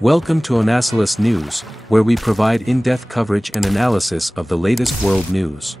Welcome to Onasilus News, where we provide in-depth coverage and analysis of the latest world news.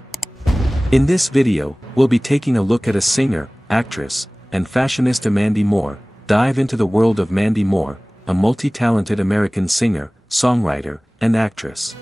In this video, we'll be taking a look at a singer, actress, and fashionista Mandy Moore, dive into the world of Mandy Moore, a multi-talented American singer, songwriter, and actress.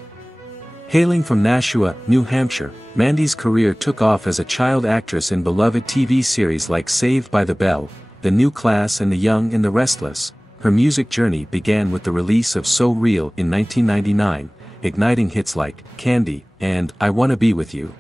Hailing from Nashua, New Hampshire, Mandy's career took off as a child actress in beloved TV series like Saved by the Bell, The New Class and The Young and the Restless, her music journey began with the release of So Real in 1999, igniting hits like Candy and I Wanna Be With You.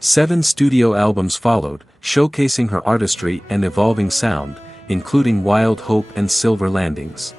Seven studio albums followed, showcasing her artistry and evolving sound, including Wild Hope and Silver Landings.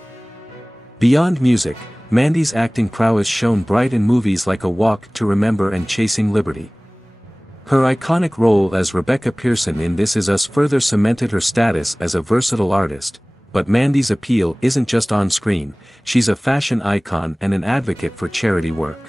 Beyond music, Mandy's acting prowess shone bright in movies like A Walk to Remember and Chasing Liberty. Her iconic role as Rebecca Pearson in This Is Us further cemented her status as a versatile artist, but Mandy's appeal isn't just on screen, she's a fashion icon and an advocate for charity work.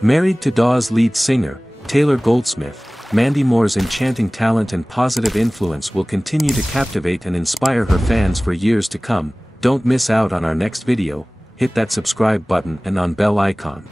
Married to Dawes lead singer, Taylor Goldsmith, Mandy Moore's enchanting talent and positive influence will continue to captivate and inspire her fans for years to come, don't miss out on our next video, hit that subscribe button and on bell icon.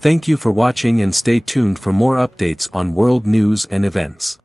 Thank you for watching and stay tuned for more updates on world news and events.